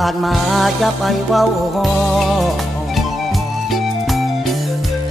ผ่านมาจะไปเว้าหอ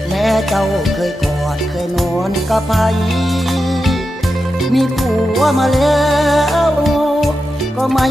แม้เจ้าเคยกอดเคยนอนกับไผมีผัวมาแล้ว ก็ไม่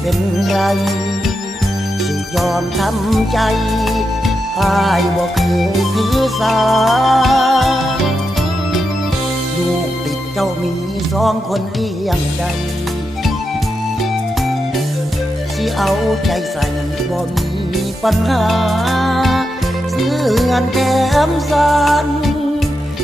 เป็นไรสิยอมทำใจอายบ่เคยถือสาลูกติดเจ้ามีสองคนเลี้ยงใด เอาใจใส่บ่มีปัญหาซื้อเงินแถมสาร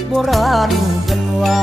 โบราณเป็นว่า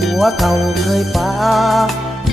หัวเขาเคยปา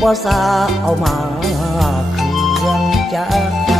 บ่สาเอามาเครื่องจะใจ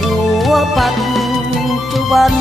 หัวปัจจุบัน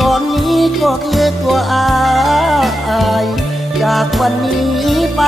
ตอนนี้ก็คือตัวอาย จากวันนี้ไป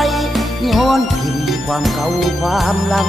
นิฮนพิมพ์ ความเก่าความหลัง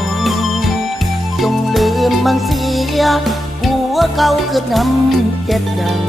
จงลืมมันเสีย หัวเก่าคือน้ำเจ็บยัง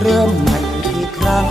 เริ่มใหม่อีกครั้ง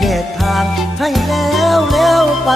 แยกทางให้แล้วแล้วไป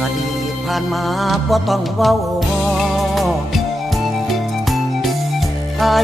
อดีผ่านมาก็ต้องเว้าไอ้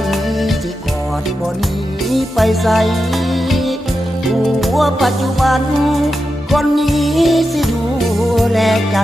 สิกอดบนนี้ไปใส่หัวปัจจุบันคนนี้ สิดูแลใจ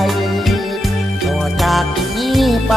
ต่อจากนี้ไป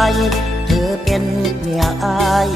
เธอเป็นเมียอาย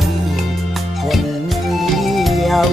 คนเดียว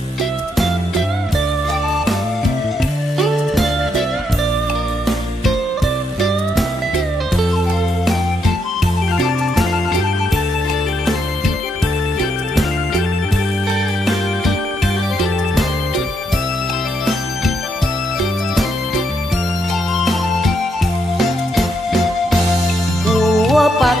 ปัจ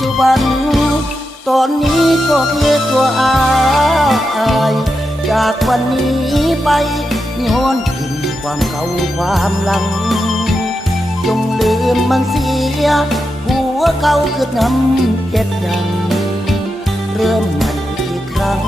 จุบัน ตอนนี้ก็คือตัวอายจากวันนี้ไปนิฮนพิมพ์ความเก่าความหลัง จงลืมมันเสีย หัวเก่าคือน้ำเจ็บยัง เริ่มใหม่อีกครั้ง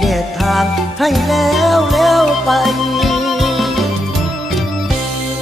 แยกทางให้แล้วแล้วไป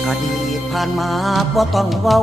อดีตผ่านมาบ่ต้องเว้า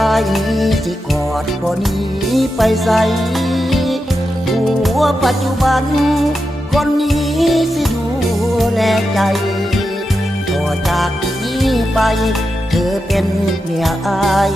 อายสิกอดบ่หนีไปใส่หัวปัจจุบัน คนนี้สิดูแลใจต่อจากนี้ไป เธอเป็นเมียอาย